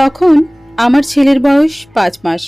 তখন আমার ছেলের বয়স পাঁচ মাস।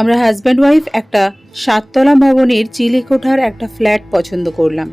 আমরা হাজব্যান্ড ওয়াইফ একটা সাততলা ভবনের চিলে কোঠার একটা ফ্ল্যাট পছন্দ করলাম,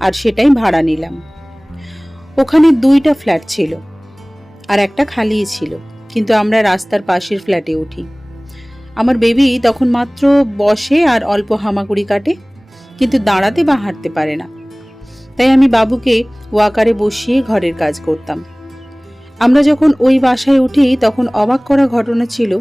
আর সেটাই ভাড়া নিলাম। ওখানে দুইটা ফ্ল্যাট ছিল, আর একটা খালিই ছিল, কিন্তু আমরা রাস্তার পাশের ফ্ল্যাটে উঠি। আমার বেবি তখন মাত্র বসে আর অল্প হামাগুড়ি কাটে, কিন্তু দাঁড়াতে বা হাঁটতে পারে না। তাই আমি বাবুকে ওয়াকারে বসিয়ে ঘরের কাজ করতাম। আমরা যখন ওই বাসায় উঠি, তখন অবাক করা ঘটনা ছিল,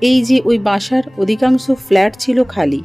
এই যে ওই বাসার অধিকাংশ ফ্ল্যাট ছিল খালি।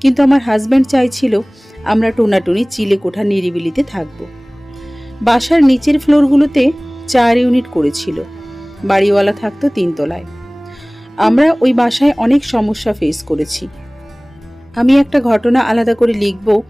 কিন্তু আমার হাজব্যান্ড চাইছিল আমরা টোনাটুনি চিলে কোঠা নিরিবিলিতে থাকব। বাসার নিচের ফ্লোরগুলোতে চার ইউনিট করেছিল, বাড়িওয়ালা থাকতো তিনতলায়। আমরা ওই বাসায় অনেক সমস্যা ফেস করেছি। আমি একটা ঘটনা আলাদা করে লিখব,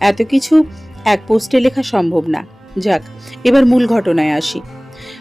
এত কিছু এক পোস্টে লেখা সম্ভব না। যাক, এবার মূল ঘটনায় আসি।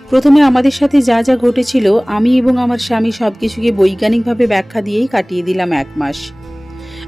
প্রথমে আমাদের সাথে যা যা ঘটেছিল, আমি এবং আমার স্বামী সব কিছুকে বৈজ্ঞানিকভাবে ব্যাখ্যা দিয়েই কাটিয়ে দিলাম এক মাস।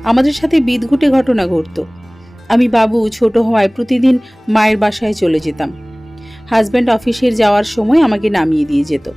আমাদের সাথে বিদঘুটে ঘটনা ঘটত। আমি বাবু ছোট হওয়ায় প্রতিদিন মায়ের বাসায় চলে যেতাম। হাজব্যান্ড অফিসের যাওয়ার সময় আমাকে নামিয়ে দিয়ে যেত।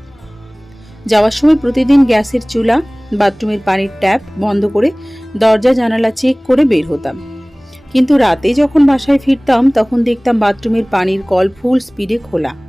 যাওয়ার সময় প্রতিদিন গ্যাসের চুলা, বাথরুমের পানির ট্যাপ বন্ধ করে দরজা জানালা চেক করে বের হতাম। কিন্তু রাতে যখন বাসায় ফিরতাম, তখন দেখতাম বাথরুমের পানির কল ফুল স্পিডে খোলা।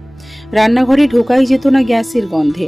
রান্নাঘরে ঢোকাই যেত না গ্যাসের গন্ধে।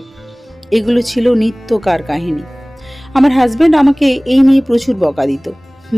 এগুলো ছিল নিত্যকার কাহিনী। আমার হাজব্যান্ড আমাকে এই নিয়ে প্রচুর বকা দিত।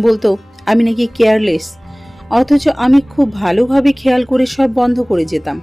বলতো, আমি নাকি কেয়ারলেস অথচ আমি খুব ভালোভাবে খেয়াল করে সব বন্ধ করে যেতাম।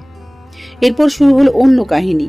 এরপর শুরু হলো অন্য কাহিনী।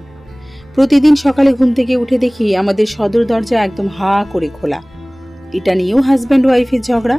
প্রতিদিন সকালে ঘুম থেকে উঠে দেখি আমাদের সদর দরজা একদম হা করে খোলা। এটা নিয়েও হাজব্যান্ড ওয়াইফের ঝগড়া।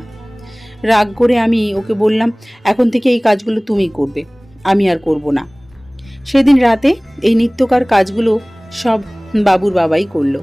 রাগ করে আমি ওকে বললাম, এখন থেকে এই কাজগুলো তুমি করবে, আমি আর করব না। সেদিন রাতে এই নিত্যকার কাজগুলো সব বাবুর বাবাই করল।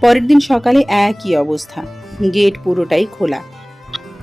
পরের দিন সকালে একই অবস্থা, গেট পুরোটাই খোলা।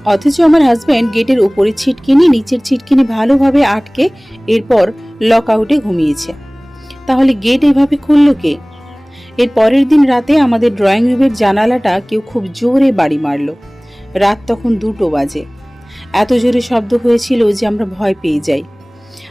অথচ আমার হাজব্যান্ড গেটের উপরে ছিটকিনি, নিচের ছিটকিনি ভালোভাবে আটকে এরপর লক আউটে ঘুমিয়েছে। তাহলে গেট এভাবে খুলল কে? এর পরের দিন রাতে আমাদের ড্রয়িং রুমের জানালাটা কেউ খুব জোরে বাড়ি মারল। রাত তখন দুটো বাজে। এত জোরে শব্দ হয়েছিল যে আমরা ভয় পেয়ে যাই।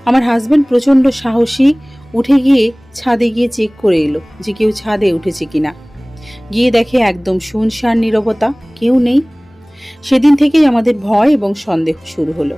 আমার হাজব্যান্ড প্রচণ্ড সাহসী, উঠে গিয়ে ছাদে গিয়ে চেক করে এলো যে কেউ ছাদে উঠেছে কিনা। গিয়ে দেখে একদম শুনশান নীরবতা, কেউ নেই। সেদিন থেকেই আমাদের ভয় এবং সন্দেহ শুরু হলো।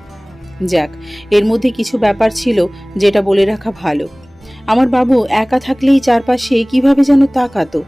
যাক, এর মধ্যে কিছু ব্যাপার ছিল যেটা বলে রাখা ভালো। আমার বাবু একা থাকলেই চারপাশে কীভাবে যেন তাকাতো।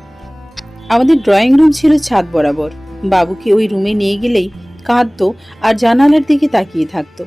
আমাদের ড্রয়িং রুম ছিল ছাদ বরাবর। বাবুকে ওই রুমে নিয়ে গেলেই কাঁদতো আর জানালার দিকে তাকিয়ে থাকতো।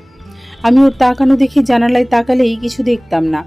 আমি ওর তাকানো দেখে জানালায় তাকালেই কিছু দেখতাম না।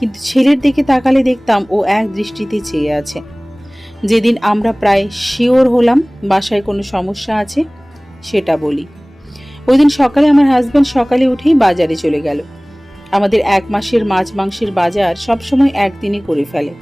কিন্তু ছেলের দিকে তাকালে দেখতাম ও এক দৃষ্টিতে চেয়ে আছে। যেদিন আমরা প্রায় শিওর হলাম বাসায় কোনো সমস্যা আছে, সেটা বলি। ওই দিন সকালে আমার হাজব্যান্ড সকালে উঠেই বাজারে চলে গেল। আমাদের এক মাসের মাছ মাংসের বাজার সবসময় একদিনে করে ফেলে।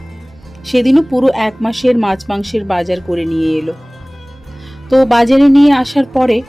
সেদিনও পুরো এক মাসের মাছ মাংসের বাজার করে নিয়ে এলো। তো বাজারে নিয়ে আসার পরে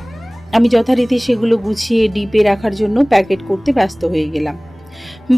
আমি যথারীতি সেগুলো গুছিয়ে ডিপে রাখার জন্য প্যাকেট করতে ব্যস্ত হয়ে গেলাম।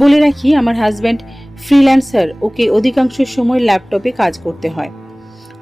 বলে রাখি, আমার হাজব্যান্ড ফ্রিল্যান্সার, ওকে অধিকাংশ সময় ল্যাপটপে কাজ করতে হয়।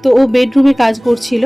তো ও বেডরুমে কাজ করছিল।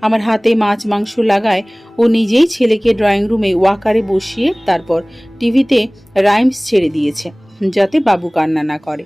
আমার হাতে মাছ, মাংস লাগায় ও নিজেই ছেলেকে ড্রয়িং রুমে ওয়াকারে বসিয়ে তারপর টিভিতে রাইমস ছেড়ে দিয়েছে, যাতে বাবু কান্না না করে।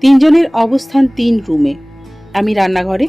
তিনজনের অবস্থান তিন রুমে। আমি রান্নাঘরে,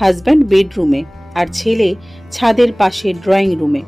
হাজব্যান্ড বেডরুমে আর ছেলে ছাদের পাশে ড্রয়িং রুমে।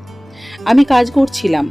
আমি কাজ করছিলাম।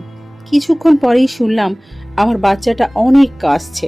কিছুক্ষণ পরেই শুনলাম আমার বাচ্চাটা অনেক কাশছে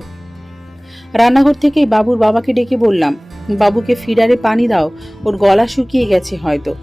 রান্নাঘর থেকে বাবুর বাবাকে ডেকে বললাম, বাবুকে ফিডারে পানি দাও, ওর গলা শুকিয়ে গেছে হয়তো।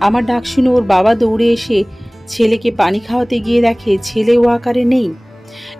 আমার ডাক শুনে ওর বাবা দৌড়ে এসে ছেলেকে পানি খাওয়াতে গিয়ে দেখে ছেলে ও আকারে নেই।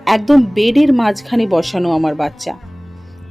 একদম বেডের মাঝখানে বসানো আমার বাচ্চা।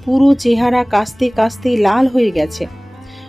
পুরো চেহারা কাস্তে কাস্তে লাল হয়ে গেছে।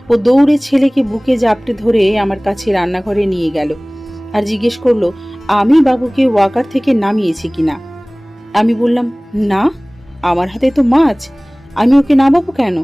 ও দৌড়ে ছেলেকে বুকে জাপটে ধরে আমার কাছে রান্নাঘরে নিয়ে গেল। আর জিজ্ঞেস করল, আমি বাবুকে ওয়াকার থেকে নামিয়েছি কিনা? আমি বললাম, না, আমার হাতে তো মাছ, আমি ওকে নামাবো কেন?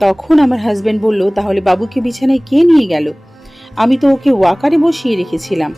তখন আমার হাজবেন্ড বলল, তাহলে বাবুকে বিছানায় কে নিয়ে গেল? আমি তো ওকে ওয়াকারে বসিয়ে রেখেছিলাম।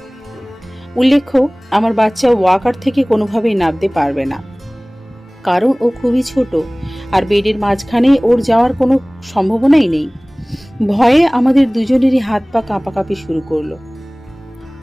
উল্লেখ্য, আমার বাচ্চা ওয়াকার থেকে কোনোভাবেই নামতে পারবে না। কারণ ও খুবই ছোট, আর বেডের মাঝখানে ওর যাওয়ার কোনো সম্ভাবনাই নেই। ভয়ে আমাদের দুজনেরই হাত পা কাঁপাকাঁপি শুরু করল।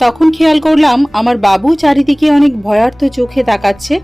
তখন খেয়াল করলাম আমার বাবু চারিদিকে অনেক ভয়ার্থ চোখে তাকাচ্ছে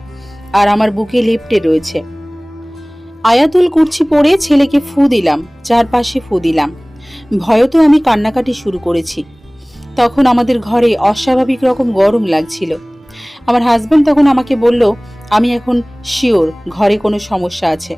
আর আমার বুকে লেপটে রয়েছে। আয়াতুল কুর্চি পরে ছেলেকে ফু দিলাম, চারপাশে ফু দিলাম। ভয় তো আমি কান্নাকাটি শুরু করেছি। তখন আমাদের ঘরে অস্বাভাবিক রকম গরম লাগছিল। আমার হাজব্যান্ড তখন আমাকে বলল, আমি এখন শিওর ঘরে কোনো সমস্যা আছে।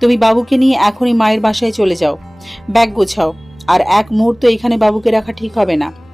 তুমি বাবুকে নিয়ে এখনই মায়ের বাসায় চলে যাও। ব্যাগ গোছাও। আর এক মুহূর্ত এখানে বাবুকে রাখা ঠিক হবে না।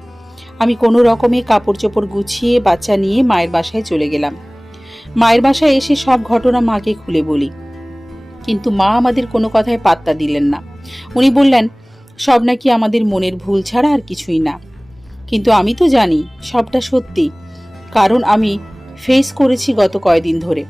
আমি কোনো রকমে কাপড় চোপড় গুছিয়ে বাচ্চা নিয়ে মায়ের বাসায় চলে গেলাম। মায়ের বাসায় এসে সব ঘটনা মাকে খুলে বলি। কিন্তু মা আমাদের কোনো কথায় পাত্তা দিলেন না। উনি বললেন, সব নাকি আমাদের মনের ভুল ছাড়া আর কিছুই না। কিন্তু আমি তো জানি সবটা সত্যি, কারণ আমি ফেস করেছি গত কয়দিন ধরে।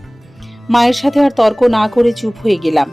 মায়ের সাথে আর তর্ক না করে চুপ হয়ে গেলাম।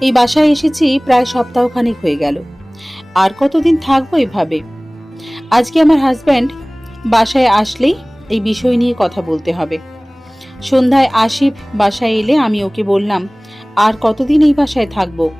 এই বাসায় এসেছি প্রায় সপ্তাহখানেক হয়ে গেল। আর কতদিন থাকব এভাবে? আজকে আমার হাজব্যান্ড বাসায় আসলেই এই বিষয় নিয়ে কথা বলতে হবে। সন্ধ্যায় আসিফ বাসায় এলে আমি ওকে বললাম, আর কতদিন এই বাসায় থাকব?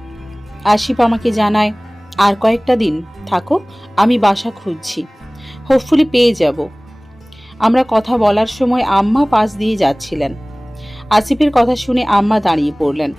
আসিফ আমাকে জানায়, আর কয়েকটা দিন থাকো, আমি বাসা খুঁজছি। হোপফুলি পেয়ে যাব। আমরা কথা বলার সময় আম্মা পাশ দিয়ে যাচ্ছিলেন। আসিফের কথা শুনে আম্মা দাঁড়িয়ে পড়লেন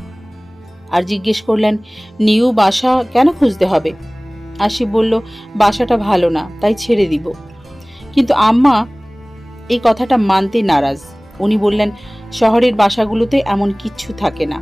আর জিজ্ঞেস করলেন, নিউ বাসা কেন খুঁজতে হবে? আসিফ বলল, বাসাটা ভালো না, তাই ছেড়ে দিব। কিন্তু আম্মা এই কথাটা মানতে নারাজ। উনি বললেন, শহরের বাসাগুলোতে এমন কিচ্ছু থাকে না।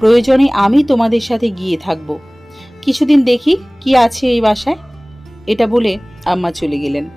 প্রয়োজনে আমি তোমাদের সাথে গিয়ে থাকব। কিছুদিন দেখি কি আছে এই বাসায়। এটা বলে আম্মা চলে গেলেন।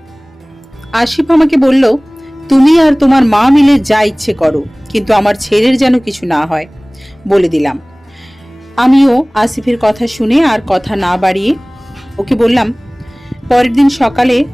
আসিফ আমাকে বলল, তুমি আর তোমার মা মিলে যা ইচ্ছে করো, কিন্তু আমার ছেলের যেন কিছু না হয়। বলে দিলাম। আমিও আসিফের কথা শুনে আর কথা না বাড়িয়ে ওকে বললাম, পরের দিন সকালে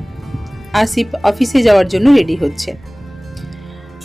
আসিফ অফিসে যাওয়ার জন্য রেডি হচ্ছে।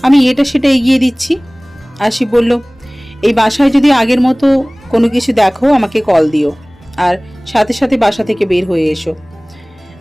আমি এটা সেটা এগিয়ে দিচ্ছি। আসিফ বলল, এই বাসায় যদি আগের মতো কোনো কিছু দেখো, আমাকে কল দিও আর সাথে সাথে বাসা থেকে বের হয়ে এসো।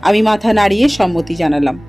আমি মাথা নাড়িয়ে সম্মতি জানালাম।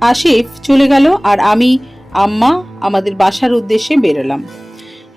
আসিফ চলে গেল আর আমি, আম্মা আমাদের বাসার উদ্দেশ্যে বেরোলাম।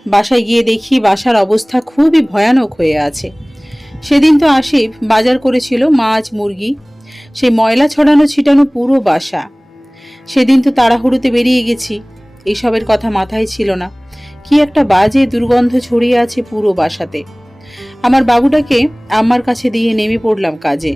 বাসায় গিয়ে দেখি বাসার অবস্থা খুবই ভয়ানক হয়ে আছে। সেদিন তো আসিফ বাজার করেছিল মাছ, মুরগি। সেই ময়লা ছড়ানো, ছিটানো পুরো বাসা। সেদিন তো তাড়াহুড়োতে বেরিয়ে গেছি। এইসবের কথা মাথায় ছিল না। কি একটা বাজে দুর্গন্ধ ছড়িয়ে আছে পুরো বাসাতে। আমার বাবুটাকে আমার কাছে দিয়ে নেমে পড়লাম কাজে।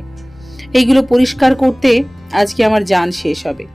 এইগুলো পরিষ্কার করতে আজকে আমার যান শেষ হবে।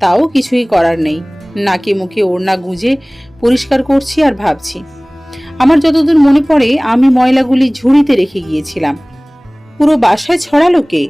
তাও কিছুই করার নেই। নাকে মুখে ওড়না গুঁজে পরিষ্কার করছি আর ভাবছি। আমার যতদূর মনে পড়ে, আমি ময়লাগুলি ঝুড়িতে রেখে গিয়েছিলাম। পুরো বাসায় ছড়ালো কে?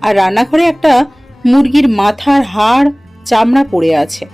আর রান্নাঘরে একটা মুরগির মাথার হাড় চামড়া পড়ে আছে।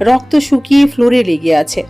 রক্ত শুকিয়ে ফ্লোরে লেগে আছে।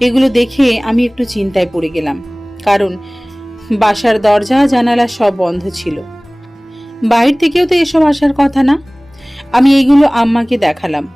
এগুলো দেখে আমি একটু চিন্তায় পড়ে গেলাম। কারণ বাসার দরজা, জানালা সব বন্ধ ছিল। বাইর থেকেও তো এসব আসার কথা না। আমি এগুলো আম্মাকে দেখালাম।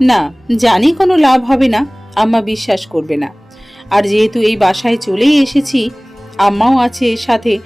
না, জানি কোনো লাভ হবে না। আম্মা বিশ্বাস করবে না। আর যেহেতু এই বাসায় চলেই এসেছি, আম্মাও আছে এর সাথে,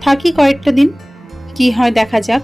থাকি কয়েকটা দিন, কি হয় দেখা যাক।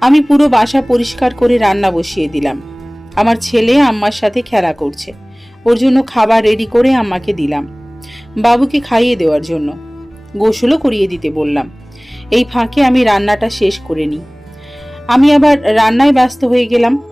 আমি পুরো বাসা পরিষ্কার করে রান্না বসিয়ে দিলাম। আমার ছেলে আম্মার সাথে খেলা করছে। ওর জন্য খাবার রেডি করে আম্মাকে দিলাম। বাবুকে খাইয়ে দেওয়ার জন্য। গোসলও করিয়ে দিতে বললাম। এই ফাঁকে আমি রান্নাটা শেষ করে নিই। আমি আবার রান্নায় ব্যস্ত হয়ে গেলাম।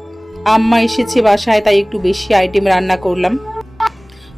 আম্মা এসেছে বাসায়, তাই একটু বেশি আইটেম রান্না করলাম।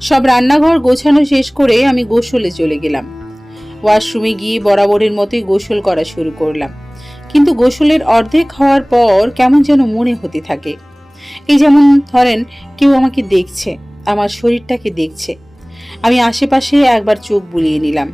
সব রান্নাঘর গোছানো শেষ করে আমি গোসলে চলে গেলাম। ওয়াশরুমে গিয়ে বরাবরের মতোই গোসল করা শুরু করলাম। কিন্তু গোসলের অর্ধেক হওয়ার পর কেমন যেন মনে হতে থাকে। এই যেমন ধরেন, কেউ আমাকে দেখছে, আমার শরীরটাকে দেখছে। আমি আশেপাশে একবার চোখ বুলিয়ে নিলাম।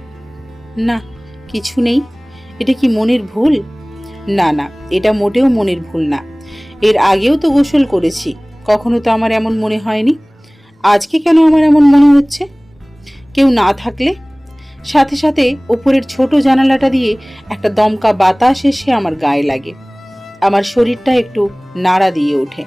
না, কিছু নেই। এটা কি মনের ভুল? না না, এটা মোটেও মনের ভুল না। এর আগেও তো গোসল করেছি। কখনো তো আমার এমন মনে হয়নি? আজকে কেন আমার এমন মনে হচ্ছে? কেউ না থাকলে? সাথে সাথে ওপরের ছোট জানালাটা দিয়ে একটা দমকা বাতাস এসে আমার গায়ে লাগে। আমার শরীরটা একটু নাড়া দিয়ে ওঠে।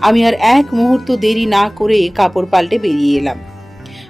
আমি আর এক মুহূর্ত দেরি না করে কাপড় পাল্টে বেরিয়ে এলাম।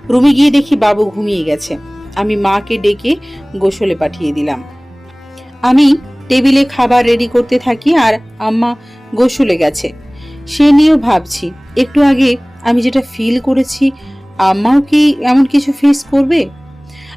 রুমে গিয়ে দেখি বাবু ঘুমিয়ে গেছে। আমি মাকে ডেকে গোসলে পাঠিয়ে দিলাম। আমি টেবিলে খাবার রেডি করতে থাকি আর আম্মা গোসলে গেছে। সে নিয়েও ভাবছি, একটু আগে আমি যেটা ফিল করেছি, আম্মাও কি এমন কিছু ফেস করবে?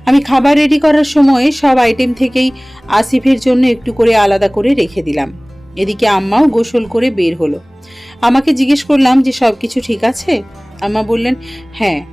আমি খাবার রেডি করার সময় সব আইটেম থেকেই আসিফের জন্য একটু করে আলাদা করে রেখে দিলাম। এদিকে আম্মাও গোসল করে বের হলো। আমাকে জিজ্ঞেস করলাম যে সব কিছু ঠিক আছে? আম্মা বললেন হ্যাঁ।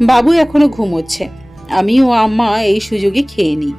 বাবু এখনও ঘুমোচ্ছে। আমি ও আম্মা এই সুযোগে খেয়ে নিই।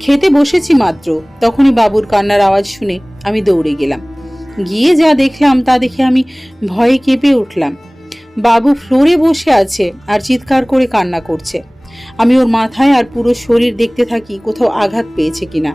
খেতে বসেছি মাত্র। তখনই বাবুর কান্নার আওয়াজ শুনে আমি দৌড়ে গেলাম। গিয়ে যা দেখলাম তা দেখে আমি ভয়ে কেঁপে উঠলাম। বাবু ফ্লোরে বসে আছে আর চিৎকার করে কান্না করছে। আমি ওর মাথায় আর পুরো শরীর দেখতে থাকি কোথাও আঘাত পেয়েছে কিনা।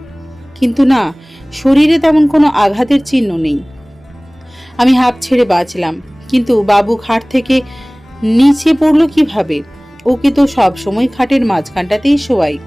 কিন্তু না, শরীরে তেমন কোনো আঘাতের চিহ্ন নেই। আমি হাঁপ ছেড়ে বাঁচলাম, কিন্তু বাবু খাট থেকে নিচে পড়ল কীভাবে? ওকে তো সব সময় খাটের মাঝখানটাতেই শোয়াই।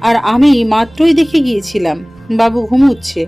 আর আমি মাত্রই দেখে গিয়েছিলাম, বাবু ঘুমুচ্ছে।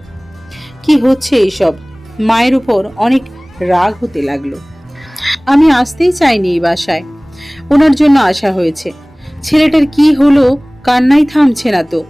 কি হচ্ছে এইসব? মায়ের উপর অনেক রাগ হতে লাগল। আমি আসতেই চাইনি এই বাসায়। ওনার জন্য আসা হয়েছে। ছেলেটার কি হলো, কান্নাই থামছে না তো।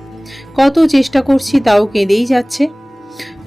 কত চেষ্টা করছি তাও কেঁদেই যাচ্ছে।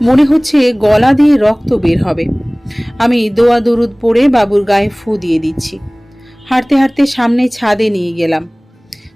মনে হচ্ছে গলা দিয়ে রক্ত বের হবে। আমি দোয়া দরুদ পড়ে বাবুর গায়ে ফু দিয়ে দিচ্ছি। হাঁটতে হাঁটতে সামনে ছাদে নিয়ে গেলাম।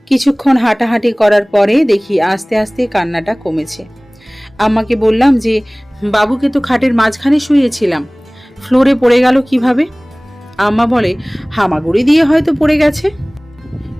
কিছুক্ষণ হাঁটাহাঁটি করার পরে দেখি আস্তে আস্তে কান্নাটা কমেছে। আমাকে বললাম যে, বাবুকে তো খাটের মাঝখানে শুয়েছিলাম। ফ্লোরে পড়ে গেল কীভাবে? আম্মা বলে, হামাগুড়ি দিয়ে হয়তো পড়ে গেছে।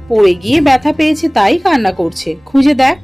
পড়ে গিয়ে ব্যথা পেয়েছে তাই কান্না করছে, খুঁজে দেখ।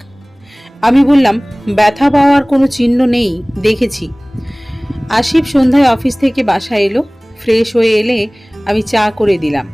আমি বললাম, ব্যথা পাওয়ার কোনো চিহ্ন নেই, দেখেছি। আশিফ সন্ধ্যায় অফিস থেকে বাসায় এলো, ফ্রেশ হয়ে এলে আমি চা করে দিলাম।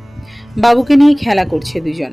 বাবুকে নিয়ে খেলা করছে দুজন।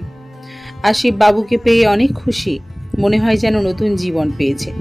আশিফ বাবুকে পেয়ে অনেক খুশি, মনে হয় যেন নতুন জীবন পেয়েছে।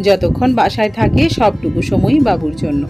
যতক্ষণ বাসায় থাকে সবটুকু সময়ই বাবুর জন্য।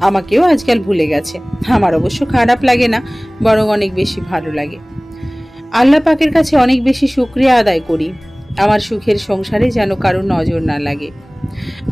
আমাকেও আজকাল ভুলে গেছে। আমার অবশ্য খারাপ লাগে না, বরং অনেক বেশি ভালো লাগে। আল্লাহ পাকের কাছে অনেক বেশি শুক্রিয়া আদায় করি। আমার সুখের সংসারে যেন কারও নজর না লাগে।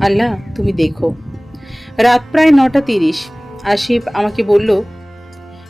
আল্লাহ, তুমি দেখো। রাত প্রায় নটা তিরিশ। আশিফ আমাকে বলল,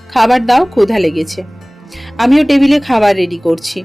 খাবার দাও, ক্ষুধা লেগেছে। আমিও টেবিলে খাবার রেডি করছি।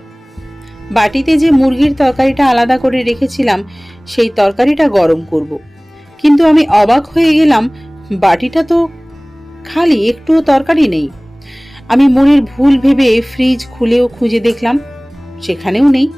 বাটিতে যে মুরগির তরকারিটা আলাদা করে রেখেছিলাম, সেই তরকারিটা গরম করব। কিন্তু আমি অবাক হয়ে গেলাম বাটিটা তো খালি, একটুও তরকারি নেই। আমি মনের ভুল ভেবে ফ্রিজ খুলেও খুঁজে দেখলাম, সেখানেও নেই।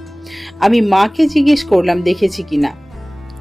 আমি মাকে জিজ্ঞেস করলাম, দেখেছি কিনা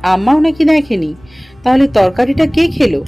আম্মাও নাকি দেখেনি। তাহলে তরকারিটা কে খেলো?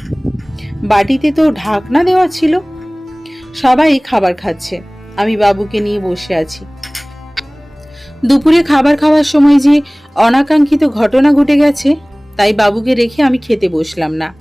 বাটিতে তো ঢাকনা দেওয়া ছিল। সবাই খাবার খাচ্ছে। আমি বাবুকে নিয়ে বসে আছি। দুপুরে খাবার খাওয়ার সময় যে অনাকাঙ্ক্ষিত ঘটনা ঘটে গেছে, তাই বাবুকে রেখে আমি খেতে বসলাম না।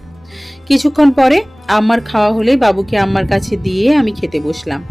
কিছুক্ষণ পরে আম্মার খাওয়া হলে বাবুকে আম্মার কাছে দিয়ে আমি খেতে বসলাম।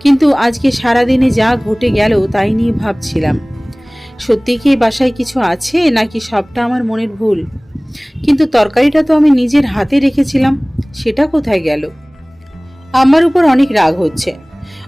কিন্তু আজকে সারাদিনে যা ঘটে গেল তাই নিয়ে ভাবছিলাম। সত্যি কি বাসায় কিছু আছে নাকি সবটা আমার মনের ভুল? কিন্তু তরকারিটা তো আমি নিজের হাতে রেখেছিলাম, সেটা কোথায় গেল? আমার উপর অনেক রাগ হচ্ছে,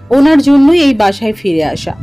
ওনার জন্যই এই বাসায় ফিরে আসা।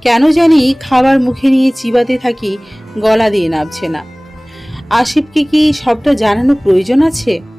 কেন জানি খাবার মুখে নিয়ে চিবাতে থাকি, গলা দিয়ে নামছে না। আশিফকে কি সবটা জানানো প্রয়োজন আছে?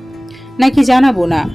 নাকি জানাব না?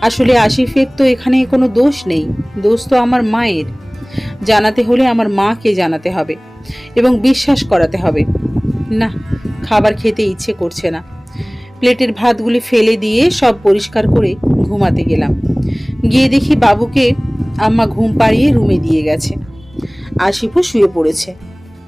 আসলে আশিফের তো এখানে কোনো দোষ নেই। দোষ তো আমার মায়ের। জানাতে হলে আমার মাকে জানাতে হবে এবং বিশ্বাস করাতে হবে। না, খাবার খেতে ইচ্ছে করছে না। প্লেটের ভাতগুলি ফেলে দিয়ে সব পরিষ্কার করে ঘুমাতে গেলাম। গিয়ে দেখি বাবুকে আম্মা ঘুম পাড়িয়ে রুমে দিয়ে গেছে। আশিফও শুয়ে পড়েছে।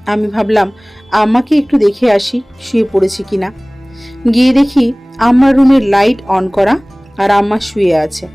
আমি ভাবলাম, আম্মাকে একটু দেখে আসি, শুয়ে পড়েছে কিনা। গিয়ে দেখি আম্মার রুমের লাইট অন করা আর আম্মা শুয়ে আছে।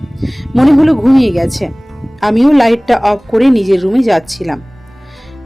মনে হলো ঘুমিয়ে গেছে। আমিও লাইটটা অফ করে নিজের রুমে যাচ্ছিলাম।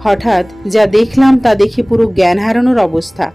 হঠাৎ যা দেখলাম তা দেখে পুরো জ্ঞান হারানোর অবস্থা।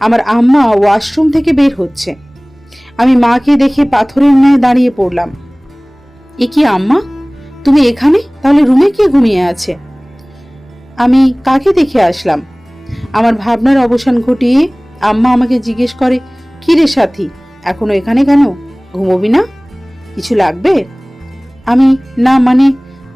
আমার আম্মা ওয়াশরুম থেকে বের হচ্ছে। আমি মাকে দেখে পাথরের ন্যায় দাঁড়িয়ে পড়লাম। এ কি আম্মা? তুমি এখানে? তাহলে রুমে কে ঘুমিয়ে আছে? আমি কাকে দেখে আসলাম? আমার ভাবনার অবসান ঘটিয়ে আম্মা আমাকে জিজ্ঞেস করে কি রে সাথী? এখনও এখানে কেন? ঘুমোবি না? কিছু লাগবে? আমি, না মানে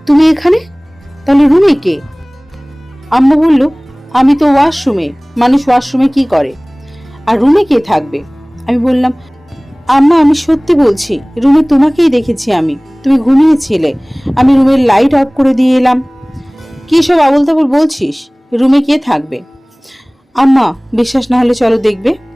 তুমি এখানে? তাহলে রুমে কে? আম্মা বলল, আমি তো ওয়াশরুমে মানুষ ওয়াশরুমে কি করে? আর রুমে কে থাকবে? আমি বললাম, আম্মা, আমি সত্যি বলছি রুমে তোমাকেই দেখেছি আমি। তুমি ঘুমিয়েছিলে, আমি রুমের লাইট অফ করে দিয়ে এলাম। কি সব আবল তাবল বলছিস? রুমে কে থাকবে? আম্মা, বিশ্বাস না হলে চলো দেখবে।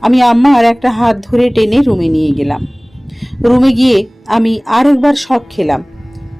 আমি আম্মার একটা হাত ধরে টেনে রুমে নিয়ে গেলাম। রুমে গিয়ে আমি আর একবার শখ খেলাম।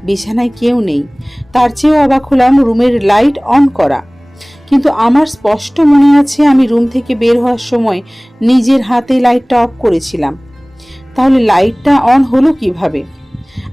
বিছানায় কেউ নেই। তার চেয়েও অবাক হলাম রুমের লাইট অন করা। কিন্তু আমার স্পষ্ট মনে আছে আমি রুম থেকে বের হওয়ার সময় নিজের হাতে লাইটটা অফ করেছিলাম। তাহলে লাইটটা অন হলো কীভাবে?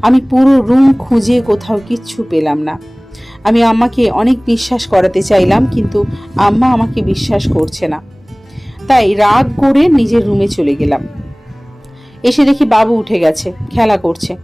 আমি পুরো রুম খুঁজে কোথাও কিচ্ছু পেলাম না। আমি আম্মাকে অনেক বিশ্বাস করাতে চাইলাম, কিন্তু আম্মা আমাকে বিশ্বাস করছে না। তাই রাগ করে নিজের রুমে চলে গেলাম। এসে দেখি বাবু উঠে গেছে, খেলা করছে।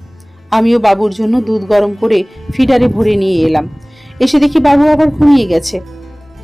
আমিও বাবুর জন্য দুধ গরম করে ফিডারে ভরে নিয়ে এলাম। এসে দেখি বাবু আবার ঘুমিয়ে গেছে।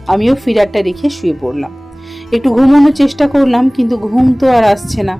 আমিও ফিডারটা রেখে শুয়ে পড়লাম। একটু ঘুমানোর চেষ্টা করলাম, কিন্তু ঘুম তো আর আসছে না।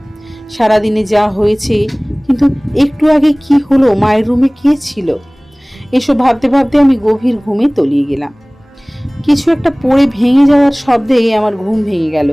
সারাদিনে যা হয়েছে, কিন্তু একটু আগে কি হলো, মায়ের রুমে কে ছিল? এসব ভাবতে ভাবতে আমি গভীর ঘুমে তলিয়ে গেলাম। কিছু একটা পড়ে ভেঙে যাওয়ার শব্দে আমার ঘুম ভেঙে গেল।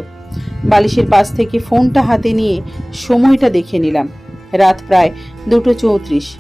বালিশের পাশ থেকে ফোনটা হাতে নিয়ে সময়টা দেখে নিলাম। রাত প্রায় দুটো চৌত্রিশ।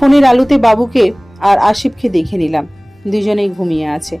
ফোনের আলোতে বাবুকে আর আশিফকে দেখে নিলাম। দুজনেই ঘুমিয়ে আছে।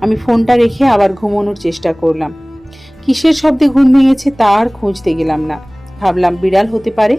আমি ফোনটা রেখে আবার ঘুমানোর চেষ্টা করলাম। কিসের শব্দে ঘুম ভেঙেছে তার খুঁজতে গেলাম না। ভাবলাম বিড়াল হতে পারে।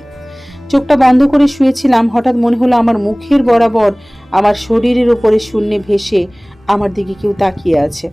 চোখটা বন্ধ করে শুয়েছিলাম, হঠাৎ মনে হলো আমার মুখের বরাবর আমার শরীরের ওপরে শূন্যে ভেসে আমার দিকে কেউ তাকিয়ে আছে।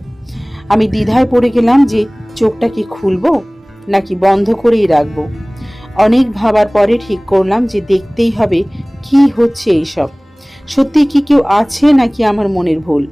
আমি দ্বিধায় পড়ে গেলাম যে চোখটা কি খুলবো নাকি বন্ধ করেই রাখব? অনেক ভাবার পরে ঠিক করলাম যে দেখতেই হবে কি হচ্ছে এইসব। সত্যি কি কেউ আছে নাকি আমার মনের ভুল?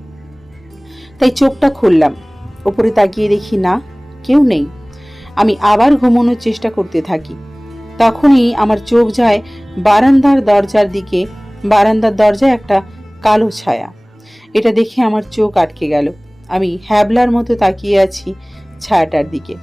তাই চোখটা খুললাম, ওপরে তাকিয়ে দেখি না, কেউ নেই। আমি আবার ঘুমানোর চেষ্টা করতে থাকি। তখনই আমার চোখ যায় বারান্দার দরজার দিকে। বারান্দার দরজায় একটা কালো ছায়া। এটা দেখে আমার চোখ আটকে গেল। আমি হ্যাবলার মতো তাকিয়ে আছি ছায়াটার দিকে।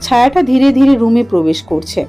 ছায়াটা ধীরে ধীরে রুমে প্রবেশ করছে।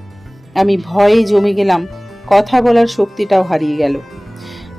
আমি ভয়ে জমে গেলাম, কথা বলার শক্তিটাও হারিয়ে গেল।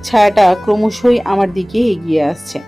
ছায়াটা ক্রমশই আমার দিকে এগিয়ে আসছে।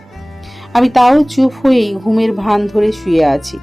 আমি তাও চুপ হয়েই ঘুমের ভান ধরে শুয়ে আছি।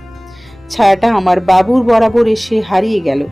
ছায়াটা আমার বাবুর বরাবর এসে হারিয়ে গেল।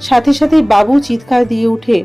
সাথে সাথে বাবু চিৎকার দিয়ে উঠে,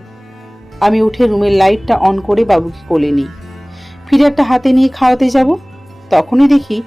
আমি উঠে রুমের লাইটটা অন করে বাবুকে কোলে নিই। ফিডারটা হাতে নিয়ে খাওয়াতে যাব? তখনই দেখি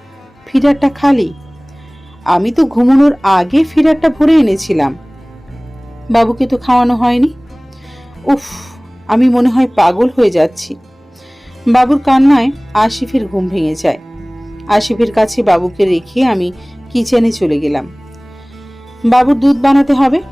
ফিডারটা খালি। আমি তো ঘুমানোর আগে ফিডারটা ভরে এনেছিলাম। বাবুকে তো খাওয়ানো হয়নি। উফ, আমি মনে হয় পাগল হয়ে যাচ্ছি। বাবুর কান্নায় আশিফের ঘুম ভেঙে যায়। আশিফের কাছে বাবুকে রেখে আমি কিচেনে চলে গেলাম। বাবুর দুধ বানাতে হবে।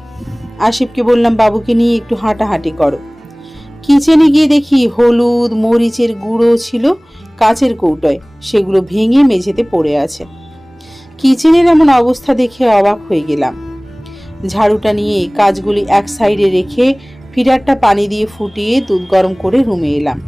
আশিফকে বললাম, বাবুকে নিয়ে একটু হাঁটাহাঁটি করো। কিচেনে গিয়ে দেখি হলুদ, মরিচের গুঁড়ো ছিল কাচের কৌটোয়। সেগুলো ভেঙে মেঝেতে পড়ে আছে। কিচেনের এমন অবস্থা দেখে অবাক হয়ে গেলাম। ঝাড়ুটা নিয়ে কাজগুলি এক সাইডে রেখে ফিডারটা পানি দিয়ে ফুটিয়ে দুধ গরম করে রুমে এলাম।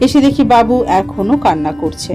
এসে দেখি বাবু এখনও কান্না করছে।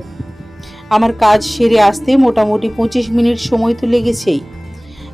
আমার কাজ সেরে আসতে মোটামুটি পঁচিশ মিনিট সময় তো লেগেছেই।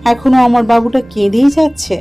এখনও আমার বাবুটা কেঁদেই যাচ্ছে।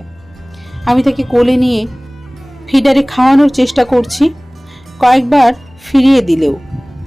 আমি তাকে কোলে নিয়ে ফিডারে খাওয়ানোর চেষ্টা করছি। কয়েকবার ফিরিয়ে দিলেও,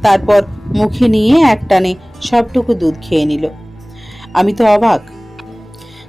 তারপর মুখে নিয়ে একটানে সবটুকু দুধ খেয়ে নিল। আমি তো অবাক।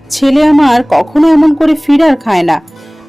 ছেলে আমার কখনো এমন করে ফিডার খায় না।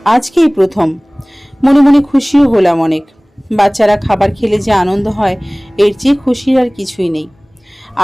আজকেই প্রথম। মনে মনে খুশিও হলাম অনেক। বাচ্চারা খাবার খেলে যে আনন্দ হয়, এর চেয়ে খুশির আর কিছুই নেই।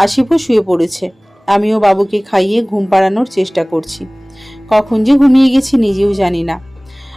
আশিফও শুয়ে পড়েছে। আমিও বাবুকে খাইয়ে ঘুম পাড়ানোর চেষ্টা করছি। কখন যে ঘুমিয়ে গেছি নিজেও জানি না।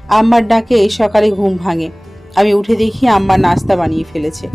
আম্মার ডাকে এই সকালে ঘুম ভাঙে। আমি উঠে দেখি আম্মা নাস্তা বানিয়ে ফেলেছে।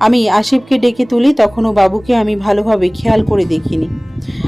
আমি আশিফকে ডেকে তুলি, তখনও বাবুকে আমি ভালোভাবে খেয়াল করে দেখিনি।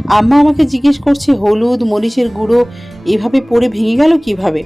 আম্মা আমাকে জিজ্ঞেস করছে, হলুদ, মরিচের গুঁড়ো এভাবে পড়ে ভেঙে গেল কীভাবে?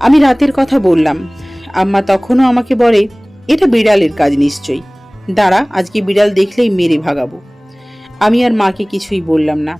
আমি রাতের কথা বললাম। আম্মা তখনও আমাকে বলে, এটা বিড়ালের কাজ নিশ্চয়ই। দাঁড়া, আজকে বিড়াল দেখলেই মেরে ভাগাবো। আমি আর মাকে কিছুই বললাম না।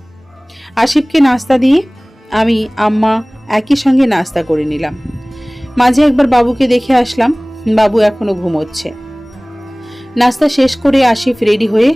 আসিফকে নাস্তা দিয়ে আমি, আম্মা একই সঙ্গে নাস্তা করে নিলাম। মাঝে একবার বাবুকে দেখে আসলাম, বাবু এখনও ঘুমোচ্ছে। নাস্তা শেষ করে আশিফ রেডি হয়ে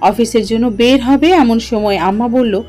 অফিসের জন্য বের হবে এমন সময় আম্মা বলল,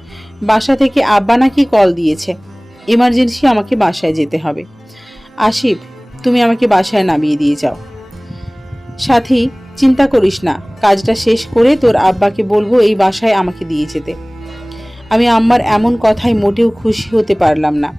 বাসা থেকে আব্বা নাকি কল দিয়েছে? এমার্জেন্সি আমাকে বাসায় যেতে হবে। আসিফ, তুমি আমাকে বাসায় নামিয়ে দিয়ে যাও। সাথী, চিন্তা করিস না, কাজটা শেষ করে তোর আব্বাকে বলব এই বাসায় আমাকে দিয়ে যেতে। আমি আম্মার এমন কথায় মোটেও খুশি হতে পারলাম না।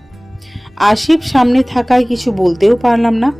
আসিফ সামনে থাকায় কিছু বলতেও পারলাম না।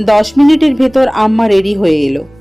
দশ মিনিটের ভেতর আম্মা রেডি হয়ে এলো।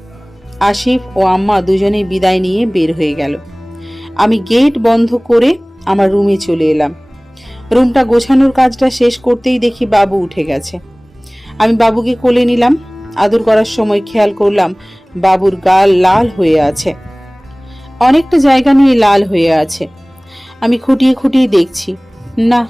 আশিফ ও আম্মা দুজনেই বিদায় নিয়ে বের হয়ে গেল। আমি গেট বন্ধ করে আমার রুমে চলে এলাম। রুমটা গোছানোর কাজটা শেষ করতেই দেখি বাবু উঠে গেছে। আমি বাবুকে কোলে নিলাম, আদর করার সময় খেয়াল করলাম বাবুর গাল লাল হয়ে আছে। অনেকটা জায়গা নিয়ে লাল হয়ে আছে। আমি খুঁটিয়ে খুঁটিয়ে দেখছি, না,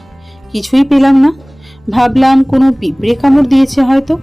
কিছুই পেলাম না। ভাবলাম কোনো পিঁপড়ে কামড় দিয়েছে হয়তো।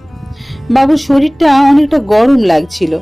বাবুর শরীরটা অনেকটা গরম লাগছিল।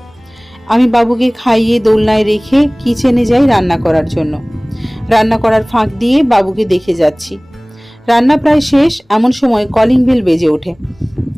আমি বাবুকে খাইয়ে দোলনায় রেখে কিচেনে যাই রান্না করার জন্য। রান্না করার ফাঁক দিয়ে বাবুকে দেখে যাচ্ছি। রান্না প্রায় শেষ, এমন সময় কলিং বেল বেজে ওঠে।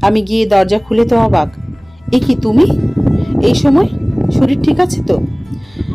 আমি গিয়ে দরজা খুলে তো অবাক। এ কি তুমি? এই সময়? শরীর ঠিক আছে তো?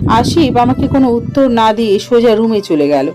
আশিব আমাকে কোনো উত্তর না দিয়ে সোজা রুমে চলে গেল।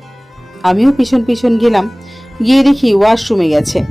আমিও পিছন পিছন গেলাম। গিয়ে দেখি ওয়াশরুমে গেছে।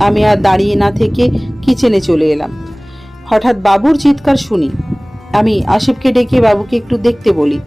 আমি আর দাঁড়িয়ে না থেকে কিচেনে চলে এলাম। হঠাৎ বাবুর চিৎকার শুনি। আমি আসিফকে ডেকে বাবুকে একটু দেখতে বলি।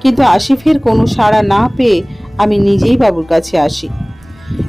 কিন্তু আসিফের কোনো সাড়া না পেয়ে আমি নিজেই বাবুর কাছে আসি।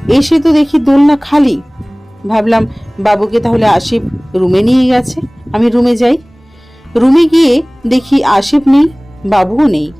এসে তো দেখি দোলনা খালি। ভাবলাম, বাবুকে তাহলে আসিফ রুমে নিয়ে গেছে? আমি রুমে যাই। রুমে গিয়ে দেখি আসিফ নেই, বাবুও নেই।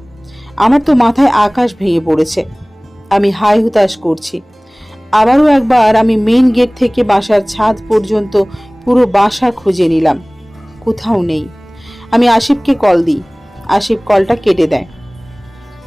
আমার তো মাথায় আকাশ ভেঙে পড়েছে। আমি হাই হুতাশ করছি। আবারও একবার আমি মেন গেট থেকে বাসার ছাদ পর্যন্ত পুরো বাসা খুঁজে নিলাম। কোথাও নেই। আমি আশিফকে কল দিই। আশিফ কলটা কেটে দেয়।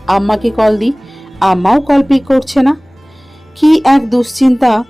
আম্মাকে কল দিই? আম্মাও কল পিক করছে না। কি এক দুশ্চিন্তা।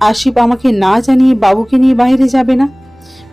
আশিফ আমাকে না জানিয়ে বাবুকে নিয়ে বাইরে যাবে না।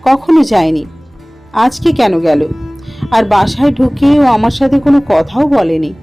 কখনো যায়নি। আজকে কেন গেল? আর বাসায় ঢুকে ও আমার সাথে কোনো কথাও বলেনি।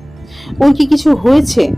ওর কি কিছু হয়েছে?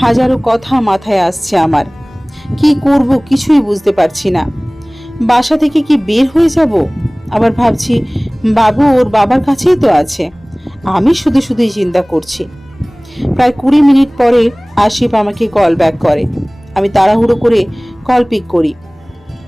হাজারো কথা মাথায় আসছে আমার। কি করব কিছুই বুঝতে পারছি না। বাসা থেকে কি বের হয়ে যাব? আবার ভাবছি বাবু ওর বাবার কাছেই তো আছে। আমি শুধু শুধুই চিন্তা করছি। প্রায় কুড়ি মিনিট পরে আশিফ আমাকে কল ব্যাক করে। আমি তাড়াহুড়ো করে কল পিক করি।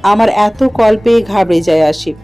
আমার এত কল পেয়ে ঘাবড়ে যায় আশিফ।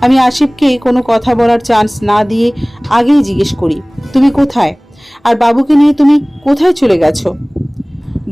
আমি আশিফকে কোনো কথা বলার চান্স না দিয়ে আগেই জিজ্ঞেস করি, তুমি কোথায়? আর বাবুকে নিয়ে তুমি কোথায় চলে গেছো?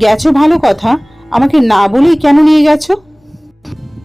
গেছো ভালো কথা। আমাকে না বলেই কেন নিয়ে গেছো?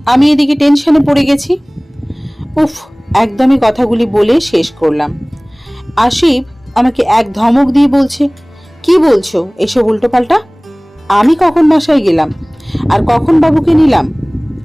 আমি এদিকে টেনশনে পড়ে গেছি। উফ একদমই কথাগুলি বলে শেষ করলাম। আশিফ আমাকে এক ধমক দিয়ে বলছে, কি বলছো? এসব উল্টোপাল্টা? আমি কখন বাসায় গেলাম? আর কখন বাবুকে নিলাম?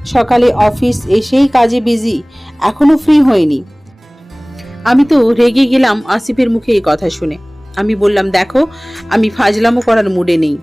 সকালে অফিস এসেই কাজে বিজি, এখনও ফ্রি হয়নি আমি তো রেগে গেলাম আসিফের মুখে এই কথা শুনে। আমি বললাম, দেখো, আমি ফাজলামো করার মুডে নেই।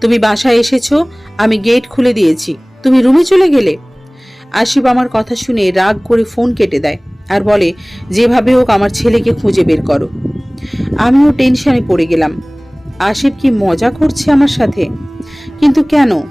তুমি বাসায় এসেছ, আমি গেট খুলে দিয়েছি। তুমি রুমে চলে গেলে? আসিফ আমার কথা শুনে রাগ করে ফোন কেটে দেয়। আর বলে, যেভাবে হোক আমার ছেলেকে খুঁজে বের করো। আমিও টেনশনে পড়ে গেলাম। আসিফ কি মজা করছে আমার সাথে? কিন্তু কেন?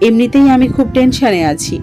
এমনিতেই আমি খুব টেনশনে আছি।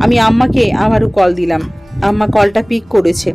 আমি আম্মাকে আবারও কল দিলাম। আম্মা কলটা পিক করেছে।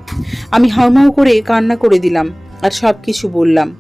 আমি হাউমাউ করে কান্না করে দিলাম আর সব কিছু বললাম।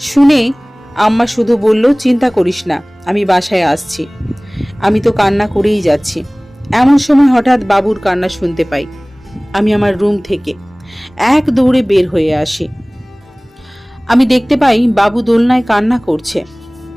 শুনে আম্মা শুধু বলল, চিন্তা করিস না, আমি বাসায় আসছি। আমি তো কান্না করেই যাচ্ছি। এমন সময় হঠাৎ বাবুর কান্না শুনতে পাই। আমি আমার রুম থেকে এক দৌড়ে বের হয়ে আসি। আমি দেখতে পাই বাবু দোলনায় কান্না করছে।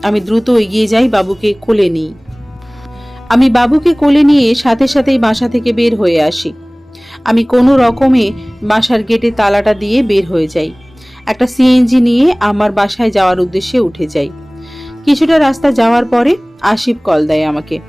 আমি দ্রুত এগিয়ে যাই বাবুকে কোলে নিই আমি বাবুকে কোলে নিয়ে সাথে সাথেই বাসা থেকে বের হয়ে আসি। আমি কোনো রকমে বাসার গেটে তালাটা দিয়ে বের হয়ে যাই। একটা সিএনজি নিয়ে আমার বাসায় যাওয়ার উদ্দেশ্যে উঠে যাই। কিছুটা রাস্তা যাওয়ার পরে আশিফ কল দেয় আমাকে।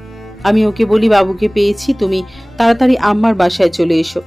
আমি ওকে বলি, বাবুকে পেয়েছি, তুমি তাড়াতাড়ি আম্মার বাসায় চলে এসো।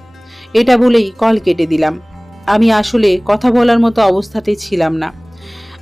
এটা বলেই কল কেটে দিলাম। আমি আসলে কথা বলার মতো অবস্থাতে ছিলাম না।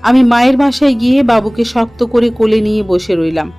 আমি মায়ের বাসায় গিয়ে বাবুকে শক্ত করে কোলে নিয়ে বসে রইলাম।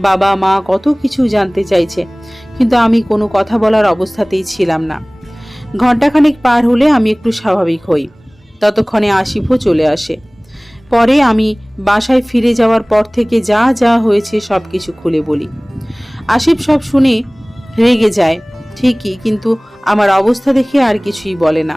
বাবা, মা কত কিছু জানতে চাইছে, কিন্তু আমি কোনো কথা বলার অবস্থাতেই ছিলাম না। ঘন্টাখানেক পার হলে আমি একটু স্বাভাবিক হই। ততক্ষণে আসিফও চলে আসে। পরে আমি বাসায় ফিরে যাওয়ার পর থেকে যা যা হয়েছে সব কিছু খুলে বলি। আসিফ সব শুনে রেগে যায়। ঠিকই, কিন্তু আমার অবস্থা দেখে আর কিছুই বলে না।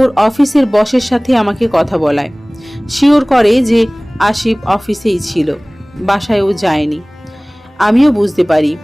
ওর অফিসের বসের সাথে আমাকে কথা বলায়। শিওর করে যে আসিফ অফিসেই ছিল, বাসায়ও যায়নি। আমিও বুঝতে পারি,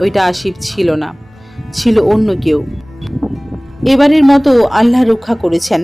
ওইটা আসিফ ছিল না, ছিল অন্য কেউ। এবারের মতো আল্লাহ রক্ষা করেছেন।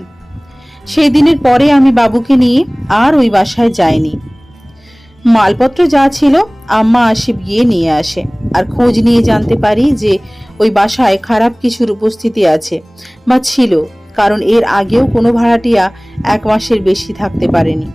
সেই দিনের পরে আমি বাবুকে নিয়ে আর ওই বাসায় যাইনি। মালপত্র যা ছিল আম্মা আসিফ গিয়ে নিয়ে আসে। আর খোঁজ নিয়ে জানতে পারি যে ওই বাসায় খারাপ কিছুর উপস্থিতি আছে বা ছিল, কারণ এর আগেও কোনো ভাড়াটিয়া এক মাসের বেশি থাকতে পারেনি।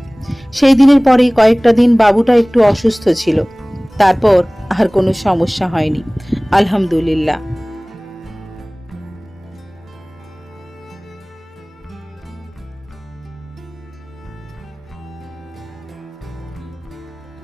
সেই দিনের পরেই কয়েকটা দিন বাবুটা একটু অসুস্থ ছিল। তারপর আর কোনো সমস্যা হয়নি। আলহামদুলিল্লাহ।